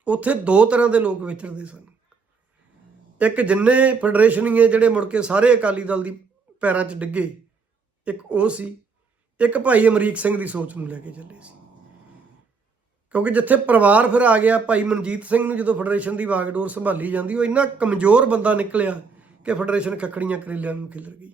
ਉੱਥੇ ਦੋ ਤਰ੍ਹਾਂ ਦੇ ਲੋਕ ਵਿਚਰਦੇ ਸਨ। ਇੱਕ ਜਿੰਨੇ ਫੈਡਰੇਸ਼ਨੀਏ ਜਿਹੜੇ ਮੁੜ ਕੇ ਸਾਰੇ ਅਕਾਲੀ ਦਲ ਦੀ ਪੈਰਾਂ 'ਚ ਡਿੱਗੇ, ਇੱਕ ਉਹ ਸੀ। ਇੱਕ ਭਾਈ ਅਮਰੀਕ ਸਿੰਘ ਦੀ ਸੋਚ ਨੂੰ ਲੈ ਕੇ ਚੱਲੇ ਸੀ। ਕਿਉਂਕਿ ਜਿੱਥੇ ਪਰਿਵਾਰ ਫਿਰ ਆ ਗਿਆ, ਭਾਈ ਮਨਜੀਤ ਸਿੰਘ ਨੂੰ ਜਦੋਂ ਫੈਡਰੇਸ਼ਨ ਦੀ ਵਾਗਡੋਰ ਸੰਭਾਲੀ ਜਾਂਦੀ, ਉਹ ਇੰਨਾ ਕਮਜ਼ੋਰ ਬੰਦਾ ਨਿਕਲਿਆ ਕਿ ਫੈਡਰੇਸ਼ਨ ਖੱਖੜੀਆਂ ਕਰੇਲਿਆਂ ਨੂੰ ਖਿਲਰ ਗਈ।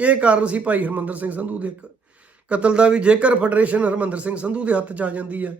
ਇਹ ਕਾਰਨ ਸੀ ਭਾਈ ਹਰਮੰਦਰ ਸਿੰਘ ਸੰਧੂ ਦੇ ਇੱਕ ਕਤਲ ਦਾ ਵੀ, ਜੇਕਰ ਫੈਡਰੇਸ਼ਨ ਹਰਮੰਦਰ ਸਿੰਘ ਸੰਧੂ ਦੇ ਹੱਥ 'ਚ ਆ ਜਾਂਦੀ ਹੈ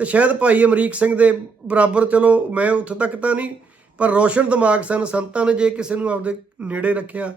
ਤੇ ਸ਼ਾਇਦ ਭਾਈ ਅਮਰੀਕ ਸਿੰਘ ਦੇ ਬਰਾਬਰ, ਚਲੋ ਮੈਂ ਉੱਥੇ ਤੱਕ ਤਾਂ ਨਹੀਂ, ਪਰ ਰੋਸ਼ਨ ਦਿਮਾਗ ਸਨ, ਸੰਤਾਂ ਨੇ ਜੇ ਕਿਸੇ ਨੂੰ ਆਪਦੇ ਨੇੜੇ ਰੱਖਿਆ,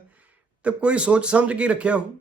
ਤੇ ਕੋਈ ਸੋਚ ਸਮਝ ਕੇ ਰੱਖਿਆ ਹੋ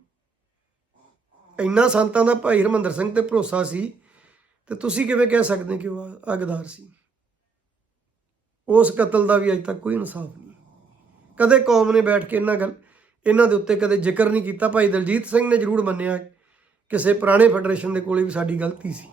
ਇੰਨਾ ਸੰਤਾਂ ਦਾ ਭਾਈ ਹਰਮੰਦਰ ਸਿੰਘ ਤੇ ਭਰੋਸਾ ਸੀ ਤੇ ਤੁਸੀਂ ਕਿਵੇਂ ਕਹਿ ਸਕਦੇ ਕਿ ਉਹ ਅਗਦਾਰ ਸੀ? ਉਸ ਕਤਲ ਦਾ ਵੀ ਅਜੇ ਤੱਕ ਕੋਈ ਇਨਸਾਫ ਨਹੀਂ। ਕਦੇ ਕੌਮ ਨੇ ਬੈਠ ਕੇ ਇਹਨਾਂ ਗੱਲ ਇਹਨਾਂ ਦੇ ਉੱਤੇ ਕਦੇ ਜ਼ਿਕਰ ਨਹੀਂ ਕੀਤਾ। ਭਾਈ ਦਲਜੀਤ ਸਿੰਘ ਨੇ ਜ਼ਰੂਰ ਮੰਨਿਆ ਕਿਸੇ ਪੁਰਾਣੇ ਫੈਡਰੇਸ਼ਨ ਦੇ ਕੋਲੇ ਵੀ ਸਾਡੀ ਗਲਤੀ ਸੀ।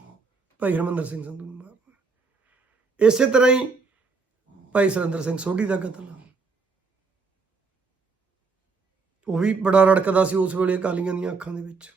ਭਾਈ ਹਰਮੰਦਰ ਸਿੰਘ ਸੰਧੂ ਨੂੰ ਮਾਰ ਇਸੇ ਤਰ੍ਹਾਂ ਹੀ ਭਾਈ ਸੁਰਿੰਦਰ ਸਿੰਘ ਸੋਢੀ ਦਾ ਕਤਲ। ਉਹ ਵੀ ਬੜਾ ਰੜਕਦਾ ਸੀ ਉਸ ਵੇਲੇ ਅਕਾਲੀਆਂ ਦੀਆਂ ਅੱਖਾਂ ਦੇ ਵਿੱਚ।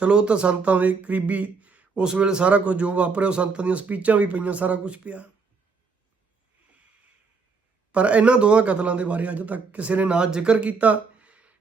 ਚਲੋ ਉਹ ਤਾਂ ਸੰਤਾਂ ਦੇ ਕਰੀਬੀ, ਉਸ ਵੇਲੇ ਸਾਰਾ ਕੁਝ ਜੋ ਵਾਪਰਿਆ, ਉਹ ਸੰਤਾਂ ਦੀਆਂ ਸਪੀਚਾਂ ਵੀ ਪਈਆਂ, ਸਾਰਾ ਕੁਝ ਪਿਆ। ਪਰ ਇਹਨਾਂ ਦੋਹਾਂ ਕਤਲਾਂ ਦੇ ਬਾਰੇ ਅੱਜ ਤੱਕ ਕਿਸੇ ਨੇ ਨਾ ਜ਼ਿਕਰ ਕੀਤਾ,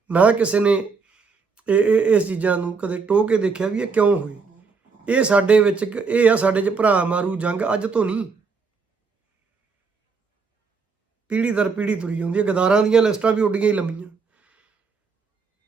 ਨਾ ਕਿਸੇ ਨੇ ਇਹ ਇਸ ਚੀਜ਼ਾਂ ਨੂੰ ਕਦੇ ਟੋਹ ਕੇ ਦੇਖਿਆ ਵੀ ਇਹ ਕਿਉਂ ਹੋਈ। ਇਹ ਸਾਡੇ ਵਿੱਚ ਇਹ ਆ ਸਾਡੇ 'ਚ ਭਰਾ ਮਾਰੂ ਜੰਗ ਅੱਜ ਤੋਂ ਨਹੀਂ। ਪੀੜੀ ਦਰ ਪੀੜੀ ਤੁਰੀ ਆਉਂਦੀ ਹੈ, ਗਦਾਰਾਂ ਦੀਆਂ ਲਿਸਟਾਂ ਵੀ ਉੱਡੀਆਂ ਹੀ ਲੰਮੀਆਂ।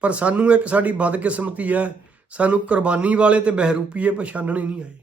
ਪਰ ਸਾਨੂੰ ਇੱਕ ਸਾਡੀ ਬਦਕਿਸਮਤੀ ਹੈ ਸਾਨੂੰ ਕੁਰਬਾਨੀ ਵਾਲੇ ਤੇ ਬਹਿਰੂਪੀਏ ਪਛਾਣਨੇ ਨਹੀਂ ਆਏ।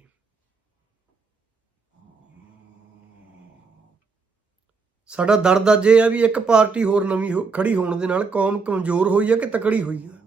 ਸਾਡਾ ਦਰਦ ਅੱਜ ਇਹ ਹੈ ਵੀ ਇੱਕ ਪਾਰਟੀ ਹੋਰ ਨਵੀਂ ਹੋ- ਖੜੀ ਹੋਣ ਦੇ ਨਾਲ ਕੌਮ ਕਮਜ਼ੋਰ ਹੋਈ ਹੈ ਕਿ ਤਕੜੀ ਹੋਈ ਹੈ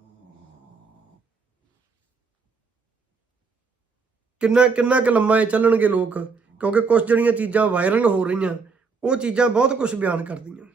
ਕਿੰਨਾ ਕਿੰਨਾ ਕੁ ਲੰਮਾ ਇਹ ਚੱਲਣਗੇ ਲੋਕ? ਕਿਉਂਕਿ ਕੁਝ ਜਿਹੜੀਆਂ ਚੀਜ਼ਾਂ ਵਾਇਰਲ ਹੋ ਰਹੀਆਂ, ਉਹ ਚੀਜ਼ਾਂ ਬਹੁਤ ਕੁਝ ਬਿਆਨ ਕਰਦੀਆਂ।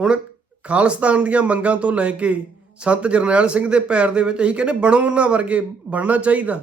ਹੁਣ ਖਾਲਿਸਤਾਨ ਦੀਆਂ ਮੰਗਾਂ ਤੋਂ ਲੈ ਕੇ ਸੰਤ ਜਰਨੈਲ ਸਿੰਘ ਦੇ ਪੈਰ ਦੇ ਵਿੱਚ ਅਸੀਂ ਕਹਿੰਦੇ ਬਣੋ ਉਹਨਾਂ ਵਰਗੇ ਬਣਨਾ ਚਾਹੀਦਾ।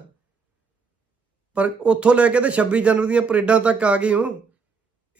ਪਰ ਉੱਥੋਂ ਲੈ ਕੇ ਤੇ 26 ਜਨਵਰੀ ਦੀਆਂ ਪਰੇਡਾਂ ਤੱਕ ਆ ਗਏ ਹੋ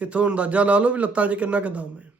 ਇੱਥੋਂ ਅੰਦਾਜ਼ਾ ਲਾ ਲਓ ਵੀ ਲੱਤਾਂ 'ਚ ਕਿੰਨਾ ਕੁ ਹੈ।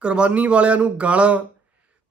ਕੁਰਬਾਨੀ ਵਾਲਿਆਂ ਨੂੰ ਗਾਲਾਂ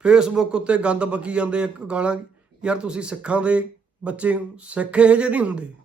ਫੇਸਬੁੱਕ ਉੱਤੇ ਗੰਦ ਬਕੀ ਜਾਂਦੇ ਇੱਕ ਗਾਲਾਂ ਯਾਰ ਤੁਸੀਂ ਸਿੱਖਾਂ ਦੇ ਬੱਚੇ ਹੋ, ਸਿੱਖ ਇਹੋ ਜਿਹੇ ਨਹੀਂ ਹੁੰਦੇ।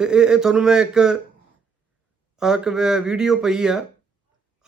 ਇਹ ਇਹ ਤੁਹਾਨੂੰ ਮੈਂ ਇੱਕ ਆ ਇੱਕ ਵੀਡੀਓ ਪਈ ਆ।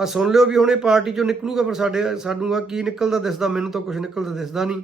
ਆ ਸੁਣ ਲਿਓ ਵੀ ਹੁਣ ਇਹ ਪਾਰਟੀ ਚੋਂ ਨਿਕਲੂਗਾ ਪਰ ਸਾਡੇ ਸਾਨੂੰ ਆ ਕੀ ਨਿਕਲਦਾ ਦਿਸਦਾ, ਮੈਨੂੰ ਤਾਂ ਕੁਝ ਨਿਕਲਦਾ ਦਿਸਦਾ ਨਹੀਂ।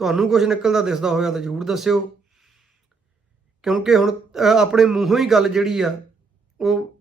ਤੁਹਾਨੂੰ ਕੁਝ ਨਿਕਲਦਾ ਦਿਸਦਾ ਹੋਇਆ ਤਾਂ ਜ਼ਰੂਰ ਦੱਸਿਓ। ਕਿਉਂਕਿ ਹੁਣ ਆਪਣੇ ਮੂੰਹੋਂ ਹੀ ਗੱਲ ਜਿਹੜੀ ਆ, ਉਹ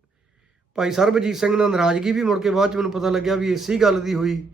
ਭਾਈ ਸਰਬਜੀਤ ਸਿੰਘ ਨਾਲ ਨਾਰਾਜ਼ਗੀ ਵੀ ਮੁੜ ਕੇ ਬਾਅਦ ਚ ਮੈਨੂੰ ਪਤਾ ਲੱਗਿਆ ਵੀ ਇਸੇ ਗੱਲ ਦੀ ਹੋਈ,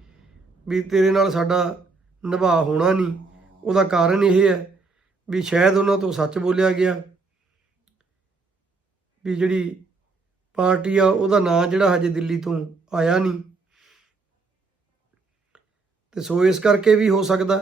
ਵੀ ਤੇਰੇ ਨਾਲ ਸਾਡਾ ਨਿਭਾ ਹੋਣਾ ਨਹੀਂ। ਉਹਦਾ ਕਾਰਨ ਇਹ ਹੈ ਵੀ ਸ਼ਾਇਦ ਉਹਨਾਂ ਤੋਂ ਸੱਚ ਬੋਲਿਆ ਗਿਆ, ਵੀ ਜਿਹੜੀ ਪਾਰਟੀ ਆ ਉਹਦਾ ਨਾਂ ਜਿਹੜਾ ਹਜੇ ਦਿੱਲੀ ਤੋਂ ਆਇਆ ਨਹੀਂ। ਤੇ ਸੋ ਇਸ ਕਰਕੇ ਵੀ ਹੋ ਸਕਦਾ।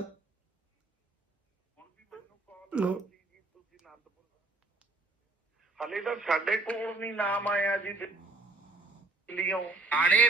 ਹਲੇ ਤਾਂ ਸਾਡੇ ਕੋਲ ਨਹੀਂ ਨਾਮ ਆਇਆ ਜੀ ਦਿੱਲੀੋਂ ਆੜੇ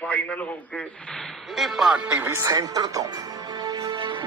ਫਾਈਨਲ ਹੋ ਕੇ। ਇਹ ਪਾਰਟੀ ਵੀ ਸੈਂਟਰ ਤੋਂ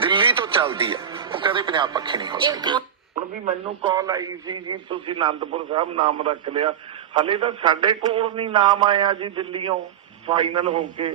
ਦਿੱਲੀ ਤੋਂ ਚੱਲਦੀ ਹੈ ਉਹ ਕਦੇ ਪੰਜਾਬ ਪੱਖੀ ਨਹੀਂ ਹੋ ਸਕਦੀ। ਹੁਣ ਵੀ ਮੈਨੂੰ ਕਾਲ ਆਈ ਸੀ ਜੀ ਤੁਸੀਂ ਅਨੰਦਪੁਰ ਸਾਹਿਬ ਨਾਮ ਰੱਖ ਲਿਆ। ਹਲੇ ਤਾਂ ਸਾਡੇ ਕੋਲ ਨਹੀਂ ਨਾਮ ਆਇਆ ਜੀ ਦਿੱਲੀੋਂ ਫਾਈਨਲ ਹੋ ਕੇ।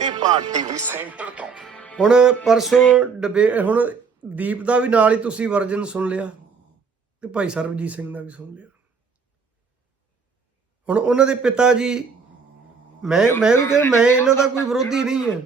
ਇਹ ਪਾਰਟੀ ਵੀ ਸੈਂਟਰ ਤੋਂ। ਹੁਣ ਪਰਸੋਂ ਡਿਬੇ ਹੁਣ ਦੀਪ ਦਾ ਵੀ ਨਾਲ ਹੀ ਤੁਸੀਂ ਵਰਜਨ ਸੁਣ ਲਿਆ ਤੇ ਭਾਈ ਸਰਬਜੀਤ ਸਿੰਘ ਦਾ ਵੀ ਸੁਣ ਲਿਆ। ਹੁਣ ਉਹਨਾਂ ਦੇ ਪਿਤਾ ਜੀ ਮੈਂ ਮੈਂ ਵੀ ਕਹਿੰਦਾ ਮੈਂ ਇਹਨਾਂ ਦਾ ਕੋਈ ਵਿਰੋਧੀ ਨਹੀਂ ਹੈ।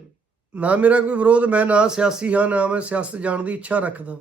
ਨਾ ਮੇਰਾ ਕੋਈ ਵਿਰੋਧ ਮੈਂ ਨਾ ਸਿਆਸੀ ਹਾਂ ਨਾ ਮੈਂ ਸਿਆਸਤ ਜਾਣ ਦੀ ਇੱਛਾ ਰੱਖਦਾ।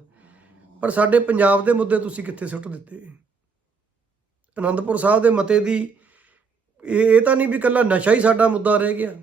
ਪਰ ਸਾਡੇ ਪੰਜਾਬ ਦੇ ਮੁੱਦੇ ਤੁਸੀਂ ਕਿੱਥੇ ਸੁੱਟ ਦਿੱਤੇ? ਅਨੰਦਪੁਰ ਸਾਹਿਬ ਦੇ ਮਤੇ ਦੀ ਇਹ ਇਹ ਤਾਂ ਨਹੀਂ ਵੀ ਕੱਲਾ ਨਸ਼ਾ ਹੀ ਸਾਡਾ ਮੁੱਦਾ ਰਹਿ ਗਿਆ।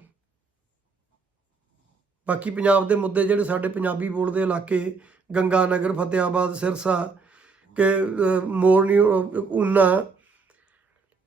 ਬਾਕੀ ਪੰਜਾਬ ਦੇ ਮੁੱਦੇ ਜਿਹੜੇ ਸਾਡੇ ਪੰਜਾਬੀ ਬੋਲਦੇ ਇਲਾਕੇ ਗੰਗਾ ਨਗਰ ਫਤਿਆਬਾਦ ਸਿਰਸਾ ਕਿ ਮੋਰਨੀ ਅਹ, ਊਨਾ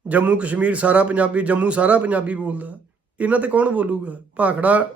ਜੰਮੂ ਕਸ਼ਮੀਰ ਸਾਰਾ ਪੰਜਾਬੀ ਜੰਮੂ ਸਾਰਾ ਪੰਜਾਬੀ ਬੋਲਦਾ। ਇਹਨਾਂ ਤੇ ਕੌਣ ਬੋਲੂਗਾ? ਭਾਖੜਾ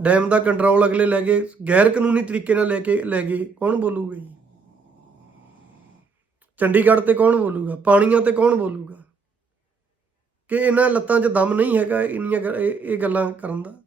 ਡੈਮ ਦਾ ਕੰਟਰੋਲ ਅਗਲੇ ਲੈ ਗਏ ਗੈਰ ਕਾਨੂੰਨੀ ਤਰੀਕੇ ਨਾਲ ਲੈ ਕੇ ਲੈ ਗਏ ਕੌਣ ਬੋਲੂਗਾ ਜੀ? ਚੰਡੀਗੜ੍ਹ ਤੇ ਕੌਣ ਬੋਲੂਗਾ? ਪਾਣੀਆਂ ਤੇ ਕੌਣ ਬੋਲੂਗਾ? ਕਿ ਇਹਨਾਂ ਲੱਤਾਂ 'ਚ ਦਮ ਨਹੀਂ ਹੈਗਾ ਇੰਨੀਆਂ ਗ- ਇਹ ਇਹ ਗੱਲਾਂ ਕਰਨ ਦਾ?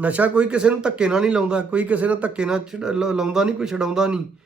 ਨਸ਼ਾ ਕੋਈ ਕਿਸੇ ਨੂੰ ਧੱਕੇ ਨਾਲ ਨਹੀਂ ਲਾਉਂਦਾ, ਕੋਈ ਕਿਸੇ ਨੂੰ ਧੱਕੇ ਨਾਲ ਛਡ- ਲਾਉਂਦਾ ਨਹੀਂ, ਕੋਈ ਛਡਾਉਂਦਾ ਨਹੀਂ।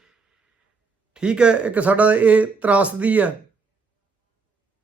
ਠੀਕ ਹੈ, ਇੱਕ ਸਾਡਾ ਇਹ ਤਰਾਸਦੀ ਹੈ।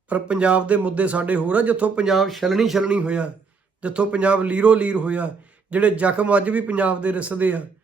ਪਰ ਪੰਜਾਬ ਦੇ ਮੁੱਦੇ ਸਾਡੇ ਹੋਰ ਆ, ਜਿੱਥੋਂ ਪੰਜਾਬ ਛਲਣੀ ਛਲਣੀ ਹੋਇਆ, ਜਿੱਥੋਂ ਪੰਜਾਬ ਲੀਰੋ ਲੀਰ ਹੋਇਆ, ਜਿਹੜੇ ਜ਼ਖਮ ਅੱਜ ਵੀ ਪੰਜਾਬ ਦੇ ਰਿਸਦੇ ਆ।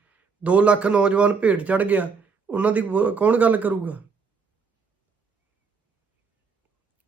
2 ਲੱਖ ਨੌਜਵਾਨ ਭੇਟ ਚੜ ਗਿਆ ਉਹਨਾਂ ਦੀ ਕੌਣ ਗੱਲ ਕਰੂਗਾ?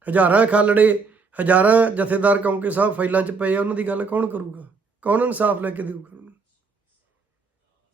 ਹਜ਼ਾਰਾਂ ਖਾਲੜੇ, ਹਜ਼ਾਰਾਂ ਜਥੇਦਾਰ ਕੌਂਕੇ ਸਾਹਿਬ ਫਾਈਲਾਂ 'ਚ ਪਏ ਆ, ਉਹਨਾਂ ਦੀ ਗੱਲ ਕੌਣ ਕਰੂਗਾ? ਕੌਣ ਇਨਸਾਫ ਲੈ ਕੇ ਦੇਊਗਾ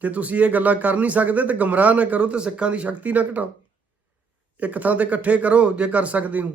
ਜੇ ਤੁਸੀਂ ਇਹ ਗੱਲਾਂ ਕਰ ਨਹੀਂ ਸਕਦੇ ਤੇ ਗਮਰਾਹ ਨਾ ਕਰੋ ਤੇ ਸਿੱਖਾਂ ਦੀ ਸ਼ਕਤੀ ਨਾ ਘਟਾਓ। ਇੱਕ ਥਾਂ ਤੇ ਇਕੱਠੇ ਕਰੋ ਜੇ ਕਰ ਸਕਦੇ ਹੋ।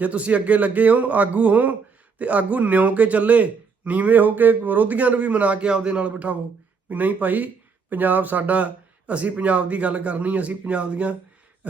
ਜੇ ਤੁਸੀਂ ਅੱਗੇ ਲੱਗੇ ਹੋ, ਆਗੂ ਹੋ ਤੇ ਆਗੂ ਨਿਉ ਕੇ ਚੱਲੇ, ਨੀਵੇਂ ਹੋ ਕੇ ਵਿਰੋਧੀਆਂ ਨੂੰ ਵੀ ਮਨਾ ਕੇ ਆਪਦੇ ਨਾਲ ਬਿਠਾਓ ਵੀ ਨਹੀਂ ਭਾਈ, ਪੰਜਾਬ ਸਾਡਾ ਅਸੀਂ ਪੰਜਾਬ ਦੀ ਗੱਲ ਕਰਨੀ ਅਸੀਂ ਪੰਜਾਬ ਦੀਆਂ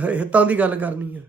ਹਿੱਤਾਂ ਦੀ ਗੱਲ ਕਰਨੀ ਆ।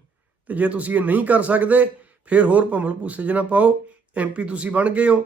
ਤੇ ਜੇ ਤੁਸੀਂ ਇਹ ਨਹੀਂ ਕਰ ਸਕਦੇ, ਫਿਰ ਹੋਰ ਭੰਬਲ ਭੂਸੇ 'ਚ ਨਾ ਪਾਓ। ਐਮਪੀ ਤੁਸੀਂ ਬਣ ਗਏ ਹੋ,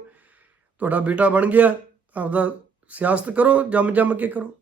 ਤੁਹਾਡਾ ਬੇਟਾ ਬਣ ਗਿਆ, ਆਪਦਾ ਸਿਆਸਤ ਕਰੋ ਜੰਮ ਜੰਮ ਕੇ ਕਰੋ।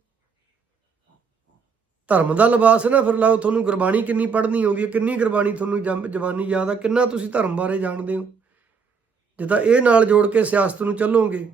ਧਰਮ ਦਾ ਲਿਬਾਸ ਨਾ ਫਿਰ ਲਾਓ, ਤੁਹਾਨੂੰ ਗੁਰਬਾਣੀ ਕਿੰਨੀ ਪੜ੍ਹਨੀ ਆਉਂਦੀ ਹੈ ਕਿੰਨੀ ਗੁਰਬਾਣੀ ਤੁਹਾਨੂੰ ਜਮ- ਜ਼ਬਾਨੀ ਯਾਦ ਆ, ਕਿੰਨਾ ਤੁਸੀਂ ਧਰਮ ਬਾਰੇ ਜਾਣਦੇ ਹੋ। ਜੇ ਤਾਂ ਇਹ ਨਾਲ ਜੋੜ ਕੇ ਸਿਆਸਤ ਨੂੰ ਚੱਲੋਗੇ,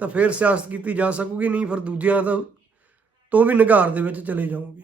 ਤਾਂ ਫਿਰ ਸਿਆਸਤ ਕੀਤੀ ਜਾ ਸਕੂਗੀ, ਨਹੀਂ ਫਿਰ ਦੂਜਿਆਂ ਦਾ ਤੋਂ ਵੀ ਨਿਗਾਰ ਦੇ ਵਿੱਚ ਚਲੇ ਜਾਓਗੇ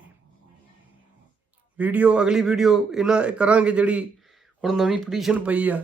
ਵੀਡੀਓ, ਅਗਲੀ ਵੀਡੀਓ ਇਹਨਾਂ ਕਰਾਂਗੇ ਜਿਹੜੀ ਹੁਣ ਨਵੀਂ ਪਟੀਸ਼ਨ ਪਈ ਆ।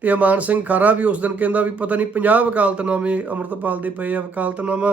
ਤੇ ਅਮਾਨ ਸਿੰਘ ਖਾਰਾ ਵੀ ਉਸ ਦਿਨ ਕਹਿੰਦਾ ਵੀ ਪਤਾ ਨਹੀਂ 50 ਵਕਾਲਤਨਾਮੇ ਅਮਰਤਪਾਲ ਦੇ ਪਏ ਆ। ਵਕਾਲਤਨਾਮਾ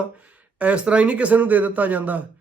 ਇਸ ਤਰ੍ਹਾਂ ਹੀ ਨਹੀਂ ਕਿਸੇ ਨੂੰ ਦੇ ਦਿੱਤਾ ਜਾਂਦਾ।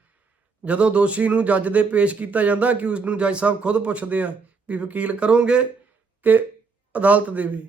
ਜਦੋਂ ਦੋਸ਼ੀ ਨੂੰ ਜੱਜ ਦੇ ਪੇਸ਼ ਕੀਤਾ ਜਾਂਦਾ ਕਿ ਉਸ ਨੂੰ ਜੱਜ ਸਾਹਿਬ ਖੁਦ ਪੁੱਛਦੇ ਆ ਵੀ ਵਕੀਲ ਕਰੋਗੇ ਕਿ ਅਦਾਲਤ ਦੇਵੇ।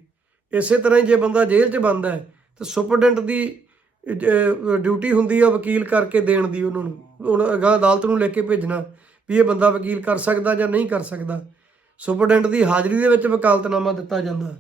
ਇਸੇ ਤਰ੍ਹਾਂ ਹੀ ਜੇ ਬੰਦਾ ਜੇਲ੍ਹ 'ਚ ਬੰਦ ਹੈ, ਤਾਂ ਸੁਪਰਡੈਂਟ ਦੀ ਡਿਊਟੀ ਹੁੰਦੀ ਆ ਵਕੀਲ ਕਰਕੇ ਦੇਣ ਦੀ ਉਹਨਾਂ ਨੂੰ। ਹੁਣ ਅਗਾਂਹ ਅਦਾਲਤ ਨੂੰ ਲੈ ਕੇ ਭੇਜਣਾ ਵੀ ਇਹ ਬੰਦਾ ਵਕੀਲ ਕਰ ਸਕਦਾ ਜਾਂ ਨਹੀਂ ਕਰ ਸਕਦਾ। ਸੁਪਰਡੈਂਟ ਦੀ ਹਾਜ਼ਰੀ ਦੇ ਵਿੱਚ ਵਕਾਲਤਨਾਮਾ ਦਿੱਤਾ ਜਾਂਦਾ।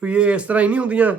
ਕੋਈ ਇਹ ਇਸ ਤਰ੍ਹਾਂ ਹੀ ਨਹੀਂ ਹੁੰਦੀਆਂ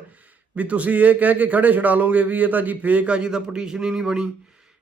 ਵੀ ਤੁਸੀਂ ਇਹ ਕਹਿ ਕੇ ਖੜੇ ਛਡਾ ਲਓਗੇ ਵੀ ਇਹ ਤਾਂ ਜੀ ਫੇਕ ਆ ਜੀ ਤਾਂ ਪਟੀਸ਼ਨ ਹੀ ਨਹੀਂ ਬਣੀ।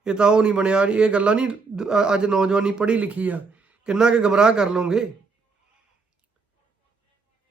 ਇਹ ਤਾਂ ਉਹ ਨਹੀਂ ਬਣਿਆ। ਇਹ ਗੱਲਾਂ ਨਹੀਂ ਅੱਜ ਨੌਜਵਾਨੀ ਪੜ੍ਹੀ ਲਿਖੀ ਆ। ਕਿੰਨਾ ਕਿ ਗਮਰਾਹ ਕਰ ਲਓਗੇ?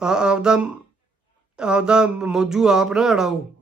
ਆ, ਆਪਦਾ ਆਪਦਾ ਮੌਜੂ ਆਪ ਨਾ ਅੜਾਓ।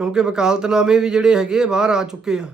ਕਿਉਂਕਿ ਵਕਾਲਤਨਾਮੇ ਵੀ ਜਿਹੜੇ ਹੈਗੇ ਬਾਹਰ ਆ ਚੁੱਕੇ ਆ।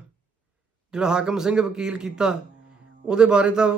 ਜਿਹੜਾ ਹਾਕਮ ਸਿੰਘ ਵਕੀਲ ਕੀਤਾ, ਉਹਦੇ ਬਾਰੇ ਤਾਂ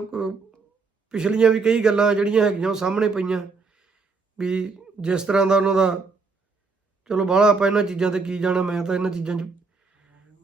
ਪਿਛਲੀਆਂ ਵੀ ਕਈ ਗੱਲਾਂ ਜਿਹੜੀਆਂ ਹੈਗੀਆਂ, ਉਹ ਸਾਹਮਣੇ ਪਈਆਂ ਵੀ ਜਿਸ ਤਰ੍ਹਾਂ ਦਾ ਉਹਨਾਂ ਦਾ, ਚਲੋ ਬਾਹਲਾ ਆਪਾਂ ਇਹਨਾਂ ਚੀਜ਼ਾਂ ਤੇ ਕੀ ਜਾਣਾ, ਮੈਂ ਤਾਂ ਇਹਨਾਂ ਚੀਜ਼ਾਂ 'ਚ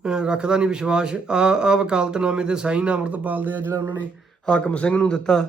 ਰੱਖਦਾ ਨਹੀਂ ਵਿਸ਼ਵਾਸ। ਆ ਆ ਵਕਾਲਤਨਾਮੇ ਤੇ ਸਾਈਨ ਅਮਰਤਪਾਲ ਦੇ ਆ, ਜਿਹੜਾ ਉਹਨਾਂ ਨੇ ਹਾਕਮ ਸਿੰਘ ਨੂੰ ਦਿੱਤਾ।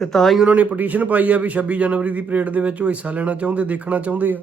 ਤੇ ਤਾਂ ਹੀ ਉਹਨਾਂ ਨੇ ਪਟੀਸ਼ਨ ਪਾਈ ਆ ਵੀ 26 ਜਨਵਰੀ ਦੀ ਪਰੇਡ ਦੇ ਵਿੱਚ ਉਹ ਹਿੱਸਾ ਲੈਣਾ ਚਾਹੁੰਦੇ, ਦੇਖਣਾ ਚਾਹੁੰਦੇ ਆ।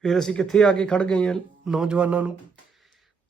ਫਿਰ ਅਸੀਂ ਕਿੱਥੇ ਆ ਕੇ ਖੜ ਗਏ ਆ ਨੌਜਵਾਨਾਂ ਨੂੰ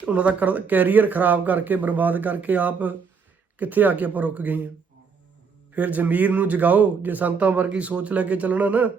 ਉਹਨਾਂ ਦਾ ਕਰ- ਕੈਰੀਅਰ ਖਰਾਬ ਕਰਕੇ, ਬਰਬਾਦ ਕਰਕੇ ਆਪ ਕਿੱਥੇ ਆ ਕੇ ਆਪਾਂ ਰੁਕ ਗਏ ਆ ਫਿਰ ਜ਼ਮੀਰ ਨੂੰ ਜਗਾਓ, ਜੇ ਸੰਤਾਂ ਵਰਗੀ ਸੋਚ ਲੈ ਕੇ ਚੱਲਣਾ ਨਾ,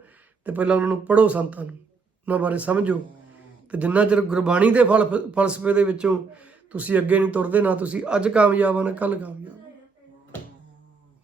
ਤੇ ਪਹਿਲਾਂ ਉਹਨਾਂ ਨੂੰ ਪੜ੍ਹੋ ਸੰਤਾਂ ਨੂੰ, ਉਹਨਾਂ ਬਾਰੇ ਸਮਝੋ। ਤੇ ਜਿੰਨਾ ਚਿਰ ਗੁਰਬਾਣੀ ਦੇ ਫਲ ਫਲਸਫੇ ਦੇ ਵਿੱਚੋਂ ਤੁਸੀਂ ਅੱਗੇ ਨਹੀਂ ਤੁਰਦੇ, ਨਾ ਤੁਸੀਂ ਅੱਜ ਕਾਮਯਾਬ ਆ ਨਾ ਕੱਲ ਕਾਮਯਾਬ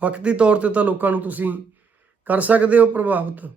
ਵਕਤੀ ਤੌਰ ਤੇ ਤਾਂ ਲੋਕਾਂ ਨੂੰ ਤੁਸੀਂ ਕਰ ਸਕਦੇ ਹੋ ਪ੍ਰਭਾਵਿਤ।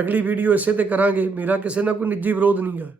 ਅਗਲੀ ਵੀਡੀਓ ਇਸੇ ਤੇ ਕਰਾਂਗੇ। ਮੇਰਾ ਕਿਸੇ ਨਾਲ ਕੋਈ ਨਿੱਜੀ ਵਿਰੋਧ ਨਹੀਂ ਹੈ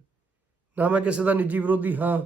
ਨਾ ਮੈਂ ਕਿਸੇ ਦਾ ਨਿੱਜੀ ਵਿਰੋਧੀ ਹਾਂ।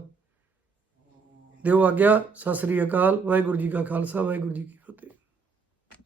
ਦਿਓ ਆਗਿਆ। ਸਤਿ ਸ੍ਰੀ ਅਕਾਲ। ਵਾਹਿਗੁਰੂ ਜੀ ਕਾ ਖਾਲਸਾ। ਵਾਹਿਗੁਰੂ ਜੀ ਕੀ ਫਤਿਹ।